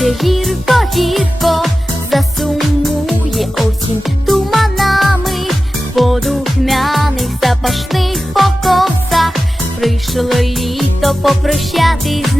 плаче гірко, гірко, засумує осінь туманами, по духмяних запашних покосах прийшло літо попрощатись.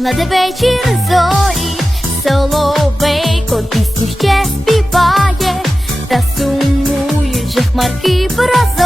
понад вечір зорі, соловейко пісні ще співає, та сумують же хмарки броза.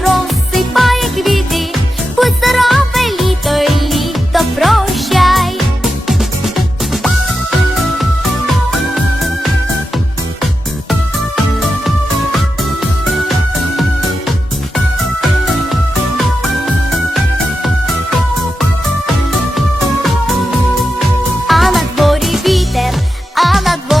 I'm not born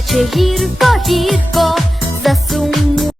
наче гірко, гірко засумував.